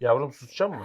Yavrum susacak mı?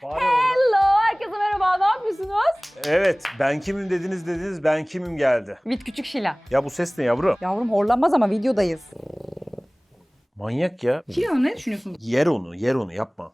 Hello, herkese merhaba. Ne yapıyorsunuz? Evet ben kimim dediniz dediniz ben kimim geldi. Vit küçük Şila. Ya bu ses ne yavrum? Yavrum horlanmaz ama videodayız. Manyak ya. Şila ne düşünüyorsunuz? Yer onu yer onu yapma.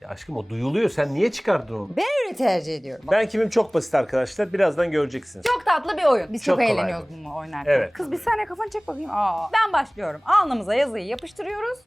Ya aşkım o duyuluyor sen niye çıkardın onu? Öyle tercih ediyorum. Ben kimim çok basit arkadaşlar birazdan göreceksiniz. Çok tatlı bir oyun. Biz çok, Çok kolay eğleniyoruz bunu oynarken. Evet. Kız bir saniye kafanı çek bakayım. Aa. Ben başlıyorum. Alnımıza yazıyı yapıştırıyoruz.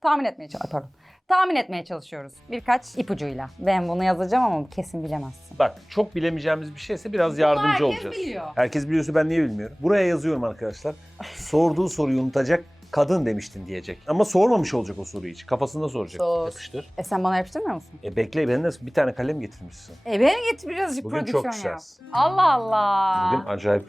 Tahmin etmeye çalışıyoruz. Pardon. Tahmin etmeye çalışıyoruz. Birkaç ipucuyla. Ben bunu yazacağım ama kesin bilemezsin. Bak çok bilemeyeceğimiz bir şeyse biraz yardımcı herkes olacağız. biliyor. Herkes biliyorsa ben niye bilmiyorum. Buraya yazıyorum arkadaşlar. Sorduğu soruyu unutacak kadın demiştin diyecek. Ama sormamış olacak o soruyu hiç. Kafasında soracak. Sos. Yapıştır. E sen bana yapıştırmıyor musun? E bekle ben nasıl bir tane kalem getirmişsin. E beni getir birazcık Bugün prodüksiyon çok yap. güzelsin. Allah Allah. Bugün acayip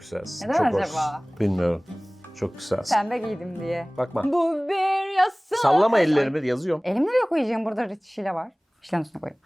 güzelsin. Neden çok acaba? hoşsun. Bilmiyorum. Çok güzelsin. Pembe giydim diye. Bakma. Bu bir yasa. Sallama ellerimi yazıyorum. Elimi nereye koyacağım? Burada şile var. Şilenin üstüne koyayım.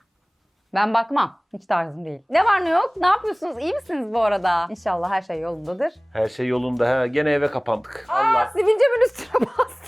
Ben bakmam. Hiç tarzım değil. Ne var ne yok? Ne yapıyorsunuz? İyi misiniz bu arada? İnşallah her şey yolundadır. Her şey yolunda. Ha, gene eve kapandık. Aa, Allah. sivilcemin üstüne bastırdım.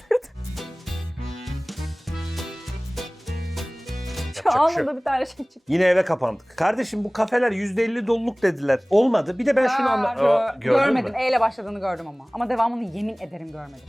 Anında bir tane şey çıktı. Yine eve kapandık. Kardeşim bu kafeler %50 doluluk dediler. Olmadı. Bir de ben şunu anla... Aa, gördün görmedim. mü? E ile başladığını gördüm ama. Ama devamını yemin ederim görmedim.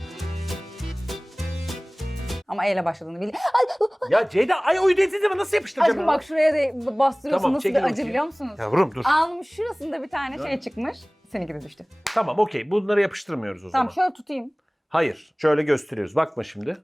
Ama E ile başladığını bil. Ay, Ya Ceyda ay o dedi mi nasıl yapıştıracağım? aşkım onu? bak şuraya da bastırıyorsun. Tamam, Nasıl bir çekil acı bakayım. biliyor musunuz? Yavrum dur. Alnımın şurasında bir tane şey çıkmış. Seninki de düştü. Tamam okey. Bunları yapıştırmıyoruz o Tamam zaman. şöyle tutayım. Hayır. Şöyle gösteriyoruz. Bakma şimdi.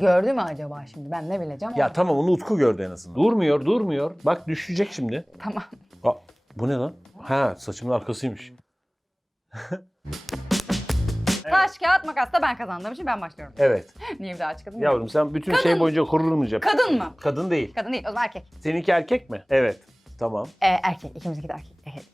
Gördü mü acaba şimdi? Ben ne bileceğim? Ya tamam onu Utku gördü en azından. Durmuyor, durmuyor. Bak düşecek şimdi. Tamam. Aa, bu ne lan? Ha saçımın arkasıymış. Taş, kağıt, makas da ben kazandığım için ben başlıyorum. Evet. Niye bir daha açıkladım? Yavrum sen bütün Kadın. şey boyunca kurulmayacaksın. Kadın mı? Kadın değil. Kadın değil. O zaman erkek. Seninki erkek mi? Evet. Tamam. Ee, erkek. İkimizinki de erkek. Evet.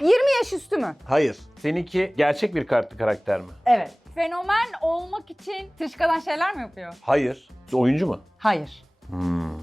20 yaş üstü mü? Hayır. Seninki gerçek bir kartlı karakter mi? Evet. Fenomen olmak için tırışkadan şeyler mi yapıyor? Hayır. Oyuncu mu? Hayır. Hmm.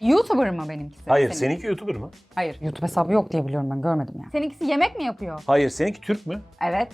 YouTuber mı benimkisi? Hayır. Senin- Seninki YouTuber mı? Hayır. YouTube hesabı yok diye biliyorum ben. Görmedim yani. Seninkisi yemek mi yapıyor? Hayır. Seninki Türk mü? Evet.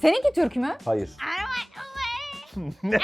Seninki Türk mü? Hayır. ne?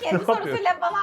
Kendi sorusuyla bana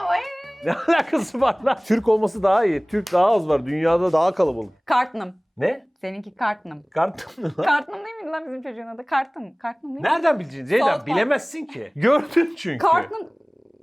ne alakası var lan? Türk olması daha iyi. Türk daha az var. Dünyada daha kalabalık. Kartnım. Ne? Seninki Kartnım. Kart mı lan? Kartnım değil miydi lan bizim çocuğun adı? Kartnım. Kartnım değil mi? Nereden bileceksin? South Park. Bilemezsin ki. Gördün çünkü. Kartnım.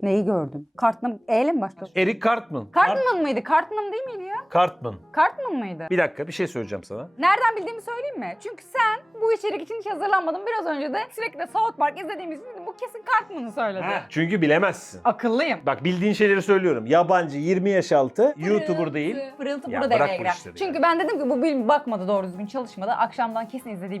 Neyi gördün? Kartnım. E'yle mi başlıyor? Eric Cartman. Kartman mıydı? Kartnım değil miydi ya? Cartman. Kartman mıydı? Bir dakika bir şey söyleyeceğim sana. Nereden bildiğimi söyleyeyim mi? Çünkü sen bu içerik için hiç hazırlanmadın. Biraz önce de sürekli South Park izlediğimiz için bu kesin Cartman'ı söyledi. Çünkü bilemezsin. Akıllıyım. Bak bildiğin şeyleri söylüyorum. Yabancı 20 yaş altı, YouTuber değil. Pırıltı Ya burada bırak devreye bu girer. işleri Çünkü ben dedim ki bu bir bakmadı doğru düzgün çalışmadı. Akşamdan kesin izlediği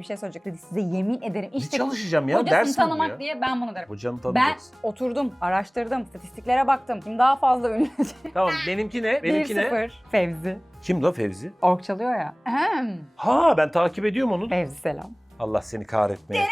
bir şey söyleyecek dedi. Size yemin ederim. Ne İşte çalışacağım ya? hocasını Ders mi bu tanımak ya? diye ben bunu derim. Hocanı Ben tanıyacaksın. oturdum, araştırdım, istatistiklere baktım. Kim daha fazla ünlü? Tamam benimki ne? Benimki ne? 1-0. Fevzi. Kim la Fevzi? Ork çalıyor ya. Ahem. Ha ben takip ediyorum onu. Fevzi selam. Allah seni kahretmeye.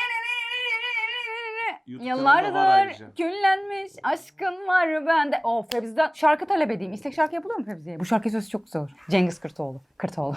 YouTube Yıllardır küllenmiş aşkın var bende. O Fevzi'den şarkı talep edeyim. İstek şarkı yapılıyor mu Fevzi'ye? Bu şarkı sözü çok olur. Cengiz Kırtoğlu. Kırtoğlu.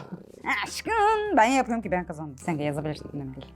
Aşkın. Ben yapıyorum ki ben kazandım. Sen de yazabilirsin. Önemli değil.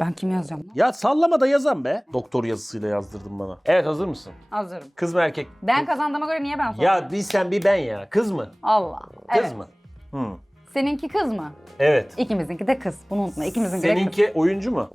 Ben kim yazacağım? lan? Ya sallama da yazan be. Doktor yazısıyla yazdırdın bana. Evet hazır mısın? Hazırım. Kız mı erkek? Ben kazandığıma göre niye ben sordum? Ya bir sen bir ben ya. Kız mı? Allah. Kız evet. mı? Hı. Seninki kız mı? Evet. İkimizinki de kız. Bunu unutma. İkimizinki de kız. Seninki oyuncu mu?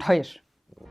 Hayır.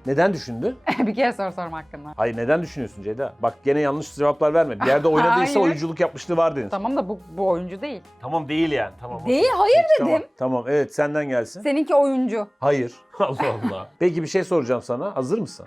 Neden düşündü? bir kere soru sorma hakkında. Hayır neden düşünüyorsun Ceyda? Bak gene yanlış cevaplar verme. Bir yerde oynadıysa Hayır. oyunculuk yapmışlığı var dedin. Tamam da bu, bu oyuncu değil. Tamam değil yani. Tamam. Değil, hayır Peki, dedim. Tamam. tamam evet senden gelsin. Seninki oyuncu. Hayır. Allah Allah. Peki bir şey soracağım sana. Hazır mısın?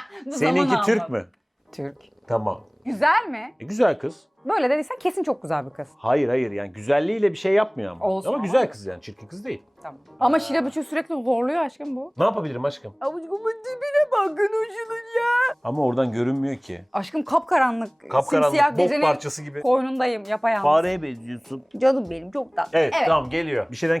Bu Seninki Türk mü? Türk. Tamam. Güzel mi? E, güzel kız. Böyle dediysen kesin çok güzel bir kız. Hayır hayır yani güzelliğiyle bir şey yapmıyor ama. Olsun ama ama. güzel kız yani çirkin kız değil. Tamam. Ama Şile Büçü sürekli horluyor aşkım bu. Ne yapabilirim aşkım? Avucumun dibine bakın ucunun ya. Ama oradan görünmüyor ki. Aşkım kapkaranlık, simsiyah Kapkaranlık bok gecenin parçası gibi. koynundayım yapayalnız. Fareye benziyorsun. Canım benim çok tatlı. Evet, tamam geliyor. Bir şeyden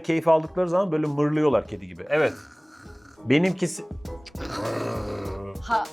keyif aldıkları zaman böyle mırlıyorlar kedi gibi. Evet. Benimkisi... Ha,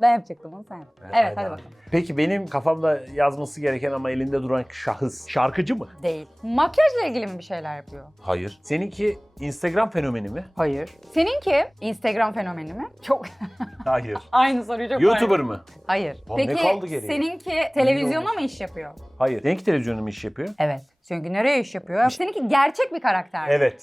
Ben yapacaktım onu sen yap. Evet, aynen. hadi bakalım. Peki benim kafamda yazması gereken ama elinde duran şahıs şarkıcı mı? Değil. Makyajla ilgili mi bir şeyler yapıyor? Hayır. Seninki Instagram fenomeni mi? Hayır. Seninki Instagram fenomeni mi? Çok. Hayır. Aynı soruyu çok YouTuber mı? Hayır. Lan ne Peki kaldı geriye? seninki televizyona mı iş yapıyor? Hayır. Seninki televizyonda mı iş yapıyor? Evet. Çünkü nereye iş yapıyor? Seninki gerçek bir karakter mi? Evet.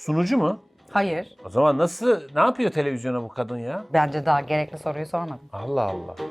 Sunucu mu? Hayır. O zaman nasıl, ne yapıyor televizyona bu kadın ya? Bence daha gerekli soruyu sormadım. Allah Allah.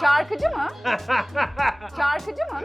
Şarkıcı mı? Şarkıcı mı?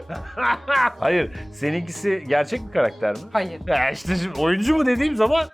Hayır, seninkisi gerçek bir karakter mi? Hayır. Ya işte şimdi oyuncu mu dediğim zaman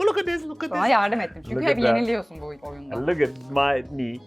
Look at this, look at Sana this. yardım ettim çünkü Look hep that. yeniliyorsun bu oyunda. Look at my knee.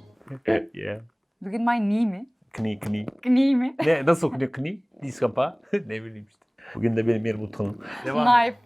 yeah. Bugün my knee mi? Knee, knee. Knee mi? Ne, nasıl okunuyor knee? Diz kapağı. ne bileyim işte. Bugün de benim yerim utanın. Devam. Knife.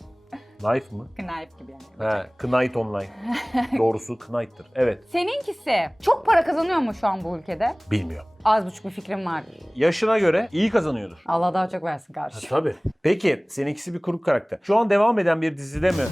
Knife mı? Knife gibi yani. Ha, Knight Online. Doğrusu Knight'tır. Evet, Seninkisi çok para kazanıyor mu şu an bu ülkede? bilmiyorum. Az buçuk bir fikrim var. Yaşına göre iyi kazanıyordur. Allah daha çok versin Ha, kardeşim. tabii. Peki, seninkisi bir kuruk karakter. Şu an devam eden bir dizide mi?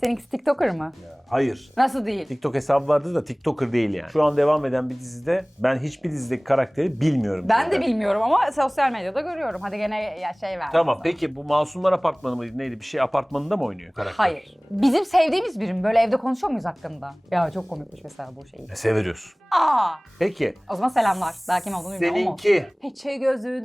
Seninkisi TikToker mı? Hayır. Nasıl değil? TikTok hesabı vardı da TikToker değil yani. Şu an devam eden bir dizide ben hiçbir dizideki karakteri bilmiyorum. Ben de zaten. bilmiyorum ama sosyal medyada görüyorum. Hadi gene ya şey ver. Tamam peki bu Masumlar Apartmanı mıydı neydi? Bir şey apartmanında mı oynuyor karakter? Hayır. Bizim sevdiğimiz birim. Böyle evde konuşuyor muyuz hakkında? Ya çok komikmiş mesela bu şey. E, severiyoruz. Aa! Peki O zaman selamlar. Daha kim olduğunu bilmiyorum ama. seninki Peçe gözü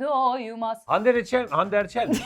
doymaz. Hande Reçel, Hande Erçel mi?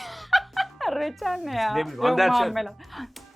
Reçel ne ya? Ne bileyim, Hande Erçel.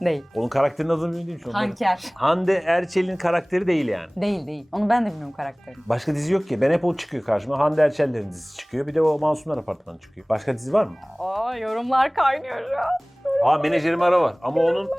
Değil. Onun karakterinin adını için. onları- Hanker. Hande Erçel'in karakteri değil yani. Değil değil. Onu ben de bilmiyorum karakterini. Başka dizi yok ki. Ben hep o çıkıyor karşıma. Hande Erçel'lerin dizisi çıkıyor. Bir de o Masumlar Apartmanı çıkıyor. Başka dizi var mı? Aa yorumlar kaynıyor şu an. Aa menajerim ara var. Ama onun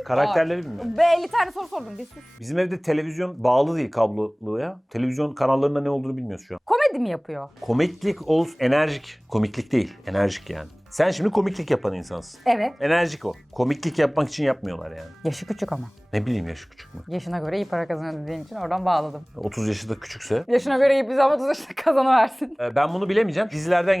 karakterleri bilmiyorum. Be 50 tane soru sordum. Bir sus. Bizim evde televizyon bağlı değil kabloluya. Televizyon kanallarında ne olduğunu bilmiyoruz şu an. Komedi mi yapıyor? Komiklik olsun, enerjik. Komiklik değil, enerjik yani. Sen şimdi komiklik yapan insansın. Evet. Enerjik o. Komiklik yapmak için yapmıyorlar yani. Yaşı küçük ama. Ne bileyim yaşı küçük mü? Yaşına göre iyi para kazanıyor dediğin için oradan bağladım. 30 yaşında küçükse. Yaşına göre iyi bir zaman 30 yaşında kazanıversin. Ee, Ben bunu bilemeyeceğim. Dizilerden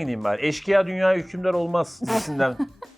gideyim bari. Eşkıya Dünya Hükümdar Olmaz dizisinden.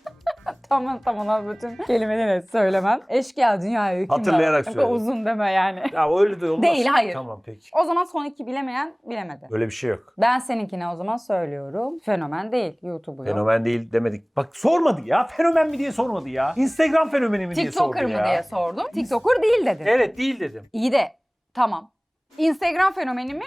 tamam tamam ona bütün kelimeleri söylemem. Eşkıya dünyaya hükümdar. Hatırlayarak söyledim. uzun deme yani. ya öyle de olmaz. Değil, hayır. Tamam peki. O zaman son iki bilemeyen bilemedi. Öyle bir şey yok. Ben seninkine o zaman söylüyorum. Fenomen değil. YouTube'u yok. Fenomen değil demedik. Bak sormadı ya. Fenomen mi diye sormadı ya. Instagram fenomeni mi diye sordu TikToker mı ya. diye sordum. TikToker değil dedim. Evet değil dedim. İyi de tamam. Instagram fenomeni mi?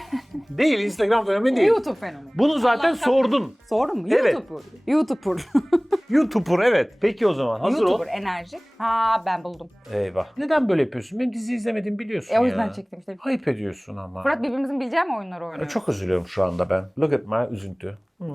Değil Instagram fenomeni değil. YouTube fenomeni. Bunu zaten Allah sordun. Sordum mu? Evet. YouTuber. YouTuber. YouTuber evet. Peki o zaman hazır YouTuber ol. enerjik. Ha ben buldum. Eyvah. Neden böyle yapıyorsun? Benim dizi izlemedim biliyorsun E o ya. yüzden çektim işte. Ayıp ediyorsun ama. Fırat birbirimizin bileceği mi oyunları oynuyor? Çok üzülüyorum şu anda ben. Look at my üzüntü.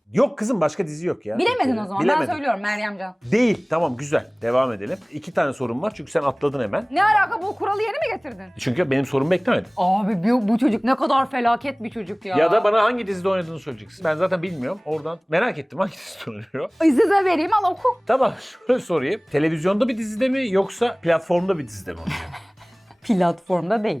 yok kızım başka dizi yok ya. Bilemedin Türkiye'de. o zaman. Bilemedim. Ben söylüyorum Meryemcan. Değil. Tamam güzel. Devam edelim. İki tane sorum var çünkü sen atladın hemen. Ne alaka bu kuralı yeni mi getirdin? Çünkü benim sorumu beklemedin. Abi bu, bu çocuk ne kadar felaket bir çocuk ya. Ya. da bana hangi dizide oynadığını söyleyeceksin. Ben zaten bilmiyorum. Oradan merak ettim hangi dizide oynuyor. Size vereyim al oku. Tamam şöyle sorayım. Televizyonda bir dizide mi yoksa platformda bir dizide mi oynuyor? Platformda değil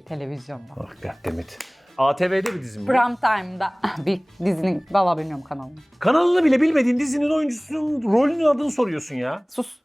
televizyonda. oh goddammit. ATV'de bir dizi mi? bu? Prime Time'da bir dizinin valla bilmiyorum kanalını. Kanalını bile bilmediğin dizinin oyuncusunun rolünün adını soruyorsun ya. Sus.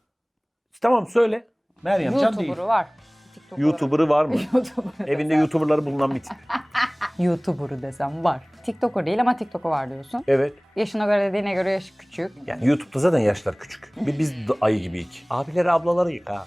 Tamam söyle. Meryem Can değil. YouTuber'ı var. TikTok'u YouTuber'ı var mı? var. YouTuber. Evinde YouTuber'ları bulunan bir tip. YouTuber'ı desem var. TikToker değil ama TikTok'u var diyorsun. Evet. Yaşına göre dediğine göre yaşı küçük. Yani YouTube'da zaten yaşlar küçük. Bir biz ayı gibiyik. Abileri ablaları yık ha.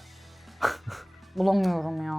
Bulamıyorum ya.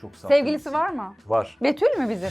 Çok sağ ol. Sevgilisi var mı? Var. Betül mü bizim?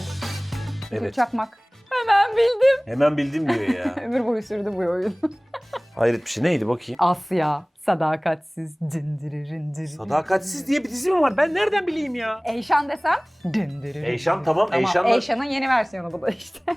Evet. Çakmak. Hemen bildim. Hemen bildim diyor ya. Ömür boyu sürdü bu oyun. Hayret bir şey neydi bakayım. Asya. Sadakatsiz. Dindiririndir. Sadakatsiz diye bir dizi mi var? Ben nereden bileyim ya? Eyşan desem? Dindiririndir. Eyşan tamam. Tamam. Eyşan'la... Eyşan'ın yeni versiyonu bu da işte.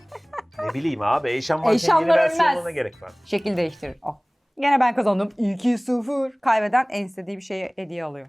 Ne bileyim abi. Eyşan varken Eyşanlar yeni ölmez. gerek var? Şekil değiştirir. Oh. Gene ben kazandım. 2-0. Kaybeden en istediği bir şeyi hediye alıyor.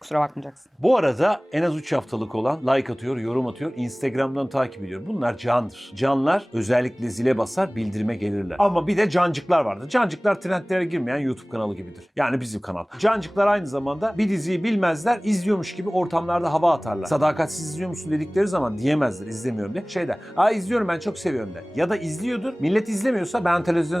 Kusura bakmayacaksın. Bu arada en az 3 haftalık olan like atıyor, yorum atıyor, Instagram'dan takip ediyor. Bunlar candır. Canlar özellikle zile basar, bildirime gelirler. Ama bir de cancıklar vardır. Cancıklar trendlere girmeyen YouTube kanalı gibidir. Yani bizim kanal. Cancıklar aynı zamanda bir diziyi bilmezler, izliyormuş gibi ortamlarda hava atarlar. Sadakatsiz izliyor musun dedikleri zaman diyemezler, izlemiyorum de. Şey der, aa izliyorum ben çok seviyorum de. Ya da izliyordur, millet izlemiyorsa ben televizyon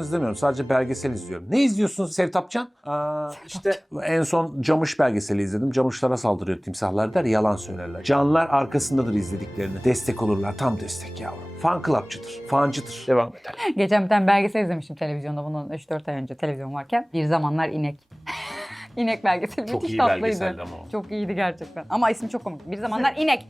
izlemiyorum, sadece belgesel izliyorum. Ne izliyorsun Sevtapcan? Aa, işte en son Camış belgeseli izledim. Camışlara saldırıyor timsahlar der, yalan söylerler. Canlar arkasındadır izlediklerini. Destek olurlar, tam destek yavrum. Fan club'cıdır, fancıdır. Devam edelim. Geçen bir tane belgesel izlemiştim televizyonda bundan 3-4 ay önce televizyon varken. Bir zamanlar inek. inek belgeseli Çok müthiş iyi tatlıydı. belgeseldi ama o. Çok iyiydi gerçekten. Ama ismi çok komik. Bir zamanlar inek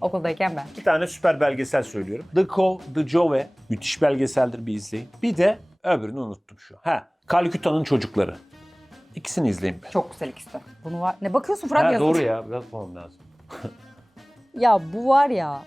okuldayken ben. İki tane süper belgesel söylüyorum. The Co, The Jove. Müthiş belgeseldir bir izleyin. Bir de öbürünü unuttum şu. Ha, Kalküta'nın çocukları. İkisini izleyin ben. Çok güzel ikisi de. Bunu var. Ne bakıyorsun Fırat Ha, yazın. doğru ya, biraz bakmam lazım. Ya bu var ya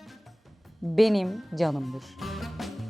benim canımdır.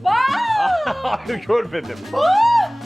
Hayır görmedim.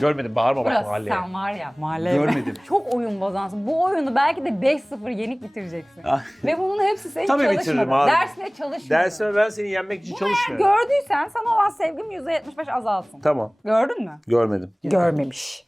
görmedim, bağırma bak mahalleye. sen var ya mahalleye. Görmedim. Çok oyun bozansın. Bu oyunu belki de 5-0 yenik bitireceksin. Ah. Ve bunun hepsi senin Tabii çalışmadın. bitiririm abi. Dersine çalışmadın. Dersime ben seni yenmek için çalışmıyorum. Gördüysen sana olan sevgim %75 azalsın. Tamam, Gördün mü? görmedim. Görmemiş.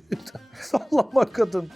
Sallama kadın.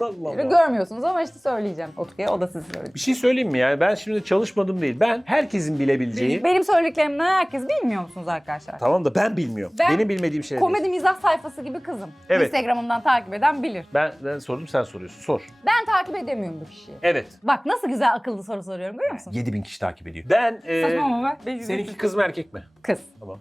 Sallama. Görmüyorsunuz ama işte söyleyeceğim Utku'ya. O da sizi söyleyecek. Bir şey söyleyeyim mi yani? Ben şimdi çalışmadım değil. Ben herkesin bilebileceği... Benim söylediklerimden herkes bilmiyor musunuz arkadaşlar? Tamam da ben bilmiyorum. Ben Benim bilmediğim şeyler Komedi değil. mizah sayfası gibi kızım. Evet. Instagram'ımdan takip eden bilir. Ben, ben sordum sen soruyorsun. Sor. Ben takip edemiyorum bu kişiyi. Evet. Bak nasıl güzel akıllı soru soruyorum görüyor musun? 7000 kişi takip ediyor. Ben... E. Ben seninki kız mı erkek mi? Kız. Tamam.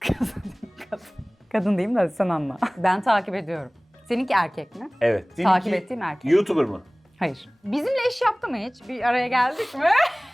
Kadın diyeyim de sen anla. ben takip ediyorum. Seninki erkek mi? Evet. Takip Seninki ettiğim erkek. YouTuber mı? Hayır. Bizimle iş yaptı mı hiç? Bir araya geldik mi?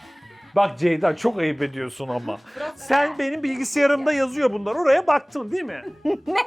Bak Ceyda çok ayıp ediyorsun ama. sen benim bilgisayarımda yazıyor bunlar. Oraya baktın değil mi? ne?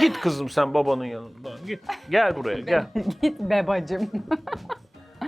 Git kızım sen babanın yanından. Git. Gel buraya gel. Git be bacım.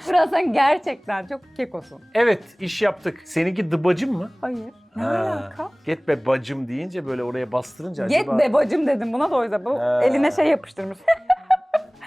Biraz sen gerçekten çok kekosun. Evet iş yaptık. Seninki dıbacım mı? Hayır. Ne alaka? Get be bacım deyince böyle oraya bastırınca Get acaba... be bacım dedim buna da o yüzden. Bu Ha. eline şey yapıştırmış.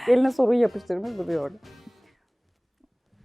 eline soruyu yapıştırmış duruyor orada.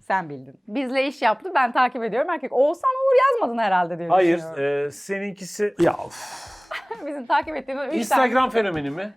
Sen bildin. Bizle iş yaptı ben takip ediyorum erkek. Oğuzhan Uğur yazmadın herhalde diye Hayır, düşünüyorum. e, seninkisi... Ya of. Bizim takip ettiğimiz üç Instagram fenomeni mi?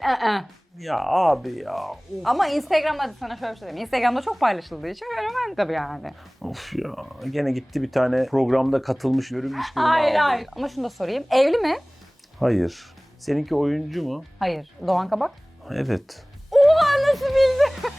tane. Ya abi ya. Of, Ama Instagram'da hadi sana şöyle bir şey diyeyim. Instagram'da çok paylaşıldığı için fenomen tabii yani. of ya. Gene gitti bir tane programda katılmış, görünmüş gibi. Hayır aldı. hayır. Ama şunu da sorayım. Evli mi? Hayır. Seninki oyuncu mu? Hayır. Doğan Kabak? Evet. Oha nasıl bildin?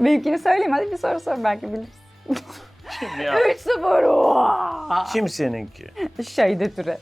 Benimkini söyleyeyim hadi bir soru sor belki bilirsin. Kim ya? 3-0 oha. Kim seninki? Şeyde türe.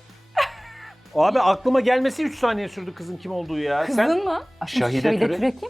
Abi aklıma gelmesi 3 saniye sürdü kızın kim olduğu ya. Kızın Sen... mı? Aşkım Şahide Şahide Türe. Kim?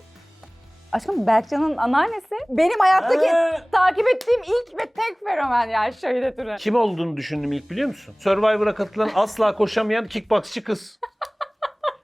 Aşkım Berkcan'ın anneannesi. Benim hayattaki Ha. takip ettiğim ilk ve tek fenomen yani Şahide Türe. Kim olduğunu düşündüm ilk biliyor musun? Survivor'a katılan asla koşamayan kickboksçı kız.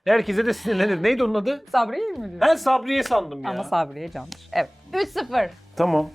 Herkese de sinirlenir. Neydi onun adı? Sabriye mi diyorsun? Ben Sabriye sandım ya. Ama Sabriye candır. Evet. 3-0. Tamam.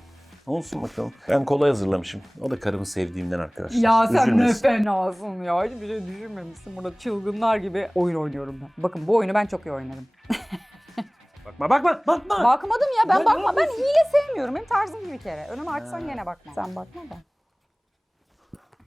Olsun bakalım. Ben kolay hazırlamışım. O da karımı sevdiğimden arkadaşlar. Ya sen ne Üzülmesin. fenasın ya. Hiçbir şey düşünmemişsin. Burada çılgınlar gibi oyun oynuyorum ben. Bakın bu oyunu ben çok iyi oynarım. Bakma bakma bakma. Bakmadım ya ben Ben bakma. ne Ben hile sevmiyorum. Benim tarzım gibi bir kere. Önümü açsan gene bakma. Sen bakma da.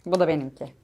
Bu da benimki.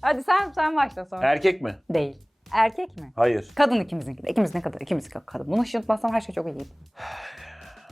Hadi sen sen başla sonra. Erkek mi? Değil. Erkek mi? Hayır. Kadın ikimizinki de. İkimiz ne kadar? İkimiz kadın. Bunu şıntmazsam her şey çok iyi.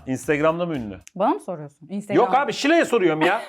Instagram'da mı ünlü? Bana mı soruyorsun? Instagram. Yok abi Şile'ye soruyorum ya.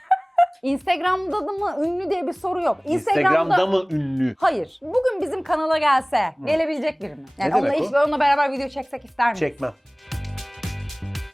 Instagram'da da mı ünlü diye bir soru yok. Instagram'da mı ünlü? Hayır. Bugün bizim kanala gelse gelebilecek biri mi? Yani Ne onunla demek o? onunla beraber video çeksek ister misin? Çekmem.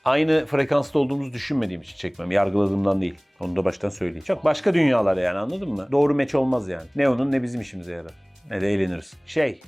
Aynı frekansta olduğumuzu düşünmediğim için çekmem. Yargıladığımdan değil. Onu da baştan söyleyeyim. Çok başka dünyalar yani anladın mı? Doğru meç olmaz yani. Ne onun ne bizim işimize yarar. Ne de eğleniriz. Şey.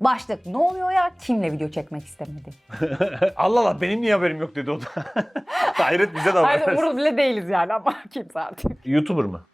Başlık. Ne oluyor ya? Kimle video çekmek istemedi? Allah Allah benim niye haberim yok dedi o da. Hayret bize de Hayır haber. versin. umurumda bile değiliz yani ama kimse artık. YouTuber mı?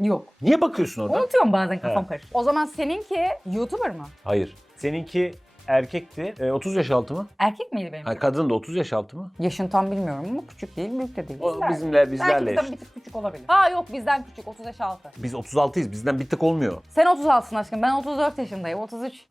Yok. Niye bakıyorsun orada? Unutuyorum bazen kafam karışıyor. O zaman seninki YouTuber mı? Hayır. Seninki erkekti. E, 30 yaş altı mı? Erkek miydi benim? Ha, kadın da 30 yaş altı mı? Yaşını tam bilmiyorum ama küçük değil, büyük de değil. O Bizler. bizimle Belki bizlerle bizden eşit. bir tık küçük olabilir. Ha yok bizden küçük 30 yaş altı. Biz 36'yız. Bizden bir tık olmuyor. Sen 36'sın aşkım ben 34 yaşındayım 33.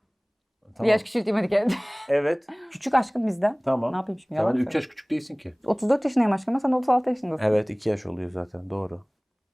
Bir yaş küçültmedik evde. Evet. Küçük aşkım bizden. Tamam. Ne yapayım şimdi? Sen Yalan 3 söyle. yaş küçük değilsin ki. 34 yaşındayım aşkım sen 36 yaşındasın. Evet 2 yaş oluyor zaten doğru.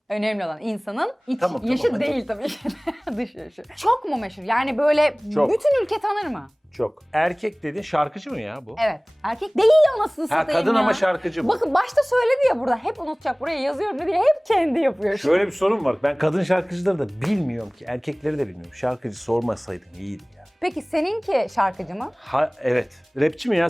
Önemli olan insanın iç Tamam, tamam, yaşı hadi. değil tabii ki. Dış yaşı. Çok mu meşhur? Yani böyle Çok. bütün ülke tanır mı? Çok. Erkek dediğin şarkıcı mı ya bu? Evet. Erkek değil anasını Ha satayım kadın ya. ama şarkıcı bu. Bakın başta söyledi ya burada. Hep unutacak. Buraya yazıyorum dedi. Hep kendi yapıyor. Şöyle bir sorun var. Ben kadın şarkıcıları da bilmiyorum ki. Erkekleri de bilmiyorum. Şarkıcı sormasaydın iyiydi. Peki seninki şarkıcı mı? Ha evet. Rapçi mi ya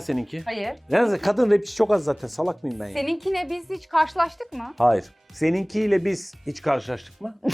seninki? Hayır. Yalnız kadın rapçi çok az zaten. Salak mıyım ben ya? Seninkine biz hiç karşılaştık mı? Hayır. Seninkiyle biz hiç karşılaştık mı?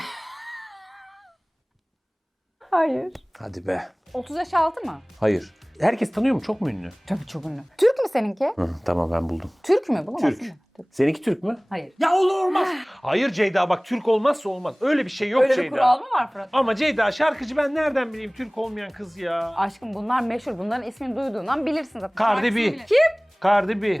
Hayır. Hadi be. 30 yaş altı mı? Hayır. Herkes tanıyor mu? Çok mu ünlü? Tabii çok ünlü. Türk mü seninki? Hı, tamam ben buldum. Türk mü? Bulamazsın Türk. mı? Seninki Türk mü? Hayır. Ya olur olmaz. Hayır Ceyda bak Türk olmazsa olmaz. Öyle bir şey yok Öyle bir Ceyda. kural mı var Fırat? Ama Ceyda şarkıcı ben nereden bileyim Türk olmayan kız ya. Aşkım bunlar meşhur. Bunların ismini duyduğundan bilirsin zaten. Cardi B. Kim? Cardi B.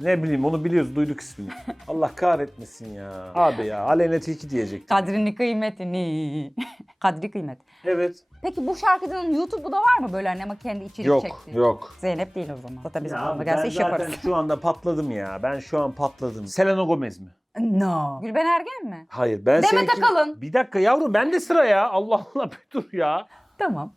Ne bileyim onu biliyoruz duyduk ismini. Allah kahretmesin ya. Abi ya Aleyna Tilki diyecek. Kadrini kıymetini. Kadri kıymet. Evet. Peki bu şarkıcının YouTube'u da var mı böyle hani ama kendi içerik Yok çektiği? yok. Zeynep değil o zaman. Zaten bizim Ya kanalda ben gelse iş zaten yaparız. şu anda patladım ya. Ben şu an patladım. Selena Gomez mi? No. Gülben Ergen mi? Hayır ben Demet seninki- Akalın. Bir dakika yavrum ben de sıra ya. Allah Allah bir dur ya. Tamam.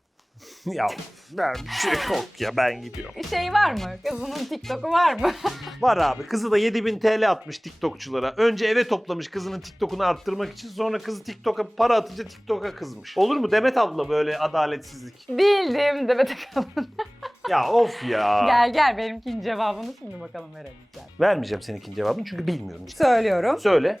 ya ben bir şey yok ya ben gidiyorum. Şey var mı? Kızının TikTok'u var mı? Var abi kızı da 7000 TL atmış TikTokçulara. Önce eve toplamış kızının TikTok'unu arttırmak için sonra kızı TikTok'a para atınca TikTok'a kızmış. Olur mu Demet abla böyle adaletsizlik? Bildim Demet Akalın. Ya of ya. gel gel benimkinin cevabını şimdi bakalım verelim. Gel. Vermeyeceğim seninkinin cevabını çünkü bilmiyorum. Söylüyorum. Söyle.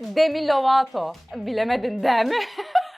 Demi Lovato. Bilemedin değil mi?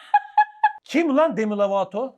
Kim lan Demi Lovato?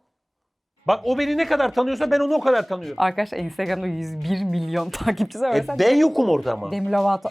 Bak o beni ne kadar tanıyorsa ben onu o kadar tanıyorum. Arkadaşlar Instagram'da 101 milyon takipçisi var. E, Sen- ben yokum orada ama. Demi Lovato.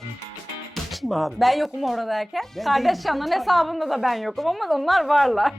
Kim abi? Ben yokum orada derken. Ben Kardeş değilim. Şan'ın hesabında da ben yokum ama onlar varlar.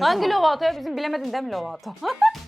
Hangi zaman? Lovato ya? Bizim bilemedin değil mi Lovato?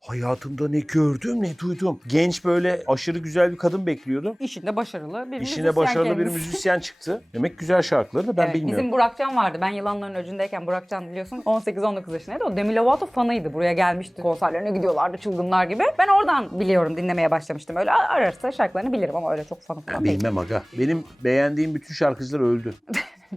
Hayatımda ne gördüm ne duydum. Genç böyle aşırı güzel bir kadın bekliyordum. İşinde başarılı bir İşine müzisyen başarılı bir kendisi. müzisyen çıktı. Demek güzel şarkıları da ben Evet, bilmiyorum. Bizim Burakcan vardı. Ben yılanların öcündeyken Burakcan biliyorsun 18-19 yaşındaydı. O Demi Lovato fanıydı. Buraya gelmişti. Konserlerine gidiyorlardı çılgınlar gibi. Ben oradan biliyorum dinlemeye başlamıştım. Öyle ararsa şarkılarını bilirim ama öyle çok fanı falan değil. Bilmem aga. Benim beğendiğim bütün şarkıcılar öldü.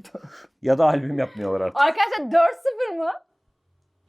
ya da albüm yapmıyorlar artık. Arkadaşlar 4-0 mı?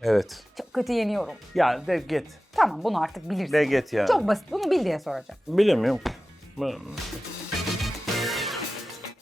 Evet. Çok kötü yeniyorum. Ya de get. Tamam bunu artık bilirsin. De get ya. Çok basit. Bunu bil diye soracağım. Bilemiyorum.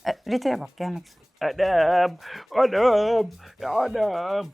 E, Rita'ya bak gelmek istiyor. Anam, anam, anam.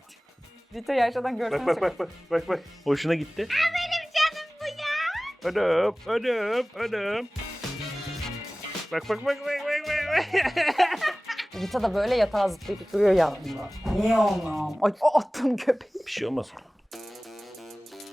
Rita'yı aşağıdan görsene. Bak bak bak bak bak bak. Hoşuna gitti. benim canım bu ya. Anam, anam, anam. Bak bak bak bak bak bak. Rita da böyle yatağa zıplayıp duruyor ya. Niye olmam? Ay o attım köpeği. Bir şey olmaz.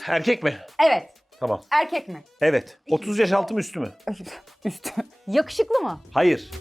Erkek mi? Evet. Tamam. Erkek mi? Evet. 30 yaş altı mı üstü mü? Üstü. Yakışıklı mı? Hayır.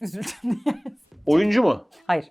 Üzüldüm diye. Oyuncu mu? Hayır.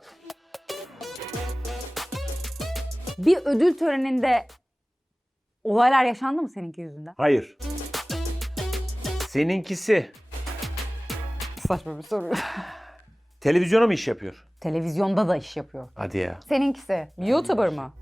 Bir ödül töreninde olaylar yaşandı mı seninki yüzünden? Hayır. Seninkisi Saçma bir soru. Televizyona mı iş yapıyor? Televizyonda da iş yapıyor. Hadi ya. Seninkisi YouTuber mı?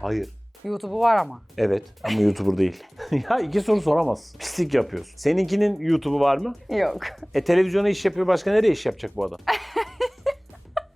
Hayır. YouTube'u var ama. Evet ama YouTuber değil. ya iki soru soramazsın. Pislik yapıyorsun. Seninkinin YouTube'u var mı? Yok. E televizyona iş yapıyor başka nereye iş yapacak bu adam?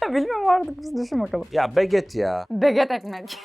Bilmiyorum artık biz düşün bakalım. ya beget ya. Baget ekmek.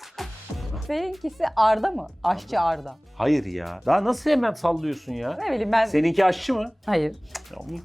Seninkisi Arda mı? Aşçı Arda. Hayır ya. Daha nasıl hemen sallıyorsun ya? Ne bileyim ben... Seninki aşçı mı? Hayır.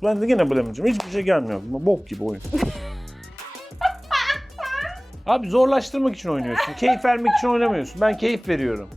Ben de yine bilemeyeceğim. Hiçbir şey gelmiyor. Bok gibi oyun. Abi zorlaştırmak için oynuyorsun. Keyif vermek için oynamıyorsun. Ben keyif veriyorum.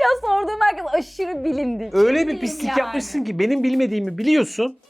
Ya sorduğum herkes aşırı bilindik. Öyle bir pislik yani. yapmışsın ki benim bilmediğimi biliyorsun.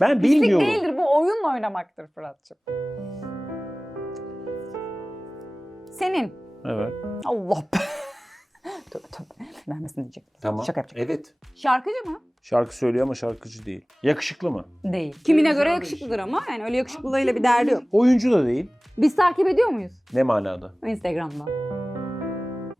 Ben Pislik bilmiyorum. değildir bu oyunla oynamaktır Fırat'cığım. Senin. Evet. Allah be. tövbe tövbe. Vermesin diyecek. Tamam. Şaka yapacak. Evet. Şarkıcı mı? Şarkı söylüyor ama şarkıcı değil. Yakışıklı mı? Değil. Kimine göre yakışıklıdır ama yani öyle yakışıklılığıyla bir derdi yok. Oyuncu da değil. Biz takip ediyor muyuz? Ne manada? Instagram'da.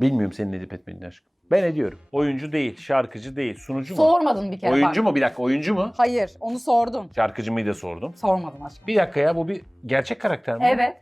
Bilmiyorum senin edip etmediğini aşkım. Ben ediyorum. Oyuncu değil, şarkıcı değil, sunucu mu? Sormadın bir kere oyuncu bak. mu? Bir dakika oyuncu mu? Hayır onu sordum. Şarkıcı mıyı da sordum. Sormadın aşkım. Bir dakika ya bu bir gerçek karakter mi? Evet.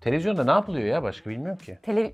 Televizyonda ne yapılıyor ya başka bilmiyorum ki. Tele...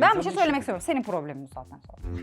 Ben bir şey söylemek istiyorum. Senin problemin bu saatten sonra.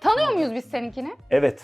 Tanıyor muyuz biz seninkini? Evet.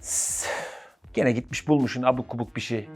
S- Gene gitmiş bulmuşsun abuk kubuk bir şey.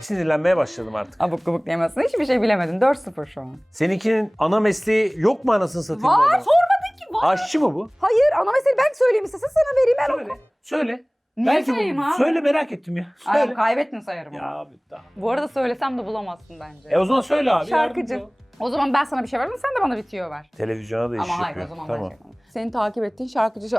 Sinirlenmeye başladım artık. Abuk kubuk diyemezsin. Hiçbir şey bilemedin. 4-0 şu an. Seninkinin ana mesleği yok mu anasını satayım? bu Var adamın? sormadın ki var. Aşçı mı bu? Hayır ana mesele ben söyleyeyim istesin sana vereyim ben Söyle. Söyle. Niye Belki bu- söyleyeyim abi? Söyle merak ettim ya. Ay, Söyle. kaybettin sayarım Ya abi tamam. Bu arada söylesem de bulamazsın bence. E o zaman söyle abi. Şarkıcı. yardımcı ol. O zaman ben sana bir şey verdim sen de bana bitiyor ver. Televizyona da iş Ama hayır yapıyor. o zaman tamam. ben şey yapamam. Senin takip ettiğin şarkıcı şey.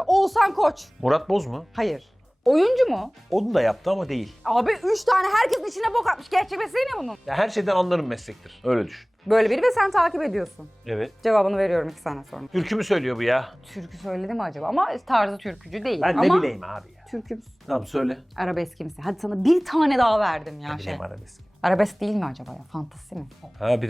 Oğuzhan Koç. Murat Boz mu? Hayır. Oyuncu mu? Onu da yaptı ama değil. Abi üç tane herkesin içine bok atmış. Gerçek mesleği ne bunun? Ya her şeyden anlarım meslektir. Öyle düşün. Böyle biri ve sen takip ediyorsun. Evet. Cevabını veriyorum iki saniye sonra. Türkü mü söylüyor bu ya? Türkü söyledi mi acaba? Ama tarzı türkücü değil. Ben Ama ne bileyim abi ya. Türkümüz. Tamam söyle. Arabeskimsi. Hadi sana bir tane daha verdim ya Ne şey. bileyim arabesk. Arabesk değil mi acaba ya? Fantasi mi? Ha bir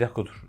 dakika dur.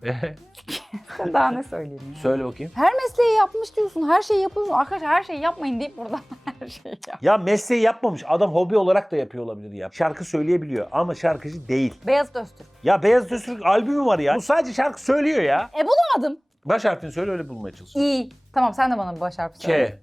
Daha ne söyleyeyim ya? söyle bakayım. Her mesleği yapmış diyorsun, her şeyi yapıyorsun. Arkadaşlar her şeyi yapmayın deyip buradan her şeyi yap. Ya mesleği yapmamış. Adam hobi olarak da yapıyor olabilir ya. Şarkı söyleyebiliyor ama şarkıcı değil. Beyaz Öztürk. Ya Beyaz Öztürk albümü var ya. Bu sadece şarkı söylüyor ya. E bulamadım. Baş harfini söyle öyle bulmaya çalış. İyi. Tamam sen de bana bir baş harfi söyle. K.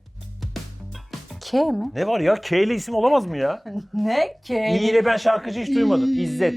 K mi? Ne var ya? K ile isim olamaz mı ya? Ne? K. İyi ile ben şarkıcı hiç duymadım. İzzet.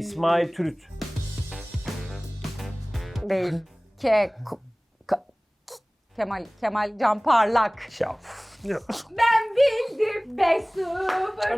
İsmail Türüt. Değil. K. K- K- Kemal, Kemal Can Parlak. Ya. Ben bildim 5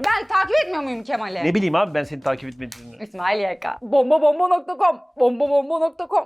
Ben takip etmiyor muyum Kemal'i? Ne bileyim abi ben seni takip etmediğini. İsmail YK. Bombabomba.com Bombabomba.com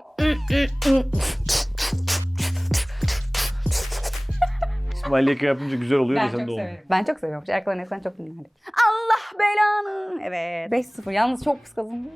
İsmail Yeka yapınca güzel oluyor Ben da sen çok de olmuyor. Ben çok seviyorum. Şarkılarını eskiden çok dinlerdik. Allah belanı. Evet. 5-0. Yalnız çok pis kazandım.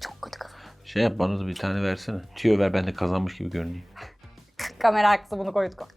Çok kötü kazandım. Şey yap bana da bir tane versene. Tüyo ver ben de kazanmış gibi görüneyim. Kamera arkası bunu koyduk.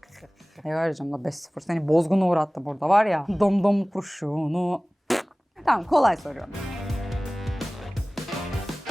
Ne vereceğim la 5-0. Seni bozguna uğrattı burada var ya. Dom dom kurşunu. Tamam kolay soruyorum.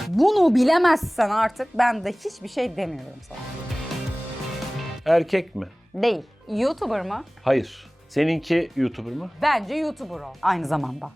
Bunu bilemezsen artık ben de hiçbir şey demiyorum sana. Erkek mi? Değil. YouTuber mı? Hayır. Seninki YouTuber mı? Bence YouTuber o. Aynı zamanda.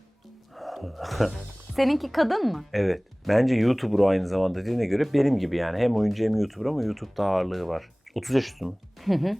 Seninki kadın mı? Evet. Bence YouTuber o aynı zamanda dediğine göre benim gibi yani. Hem oyuncu hem YouTuber ama YouTube'da ağırlığı var. 30 yaş üstü mü?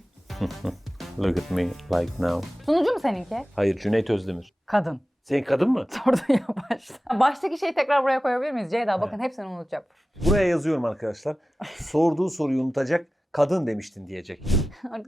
Look at me like now. Sunucu mu seninki? Hayır Cüneyt Özdemir. Kadın. Senin kadın mı? Sordu ya başta. Baştaki şeyi tekrar buraya koyabilir miyiz? Ceyda bakın hepsini unutacağım. Buraya yazıyorum arkadaşlar. Sorduğu soruyu unutacak kadın demiştin diyecek.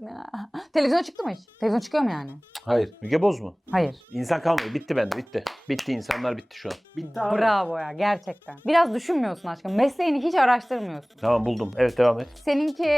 Televizyona çıktı mı hiç? Televizyon çıkıyor mu yani? Hayır. Müge Boz mu? Hayır. İnsan kalmadı. Bitti bende. Bitti. Bitti. insanlar bitti şu an. Bitti abi. Bravo ya gerçekten. Biraz düşünmüyorsun aşkım. Mesleğini hiç araştırmıyorsun. Tamam buldum. Evet devam et. Seninki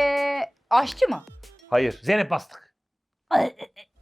aşçı mı? Hayır. Zeynep Bastık.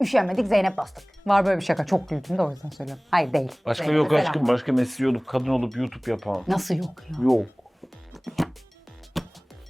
Üşenmedik Zeynep bastık. Var böyle bir şaka. Çok güldüm de o yüzden söylüyorum. Hayır değil. Başka Zeynep'e yok selam. aşkım. Başka mesleği olup kadın olup YouTube yapan. Nasıl yok ya? Yok.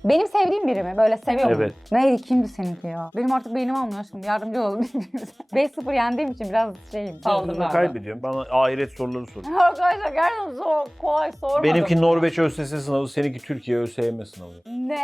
Benim sevdiğim biri mi? Böyle seviyor Evet. mu? Neydi? Kimdi seninki ya? Benim artık beynim almıyor aşkım. Yardımcı olalım birbirimize. 5-0 yendiğim için biraz şeyim. Galiba. kaybediyorum. Bana ahiret soruları soruyor. Arkadaşlar gerçekten zor, kolay sormadım. Benimki Norveç ÖSS sınavı, seninki Türkiye ÖSYM sınavı. Ne?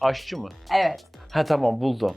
Aşçı mı? Evet. Ha tamam buldum.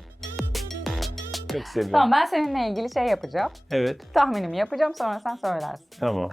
Çok seviyorum. Tamam ben seninle ilgili şey yapacağım. Evet. Tahminimi yapacağım sonra sen söylersin. Tamam.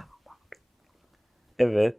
Evet.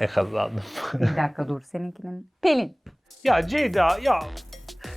Ben kazandım. Bir dakika dur seninkinin. Pelin. ya Ceyda ya.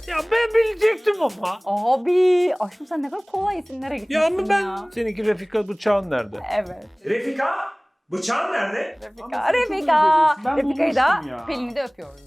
Ya ben bilecektim ama. Abi aşkım sen ne kadar kolay isimlere gitmişsin Ya ya. ama ben... Seninki Refika bıçağın nerede? Evet. Refika? Bıçağın nerede? Refika. Refika. Refika'yı da Pelin'i de öpüyoruz.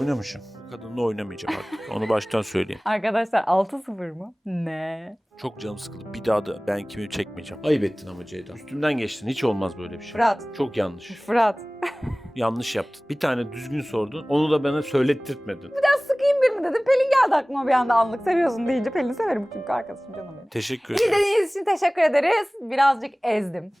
Oynamışım. Bu kadınla oynamayacağım artık. Onu baştan söyleyeyim. Arkadaşlar 6-0 mı? Ne? Çok canım sıkıldı. Bir daha da ben kimi çekmeyeceğim. Ayıp ettin ama Ceyda. Üstümden geçtin. Hiç olmaz böyle bir şey. Fırat. Çok yanlış. Fırat. yanlış yaptın. Bir tane düzgün sordun. Onu da bana söylettirtmedin. Biraz sıkayım birini dedim. Pelin geldi aklıma bir anda anlık. Seviyorsun deyince Pelin'i severim çünkü arkadaşım canım benim. Teşekkür ederim. İzlediğiniz için teşekkür ederiz. Birazcık ezdim.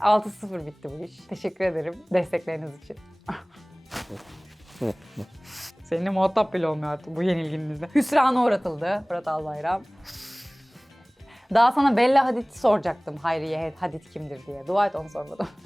6-0 bitti bu iş. Teşekkür ederim destekleriniz için. Seninle muhatap bile olmuyor artık bu yenilginizde. Hüsrana uğratıldı Fırat Albayram. Daha sana Bella Hadid'i soracaktım Hayriye Hadid kimdir diye. Dua et onu sormadım.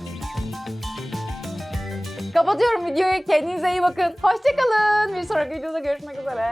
Kapatıyorum videoyu. Kendinize iyi bakın. Hoşçakalın. Bir sonraki videoda görüşmek üzere.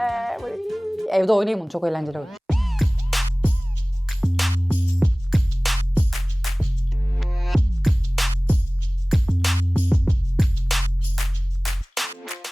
Evde oynayayım bunu. Çok eğlenceli oyun.